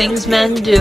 Things men do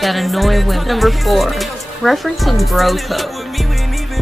that annoy women. Number four, referencing bro code.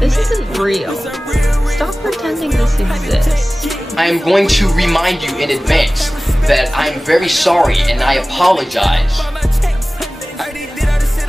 This isn't real. Stop pretending this exists. I am going to remind you in advance that I'm very sorry and I apologize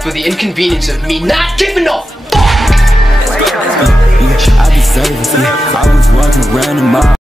for the inconvenience of me not giving a fuck! Was walking around in my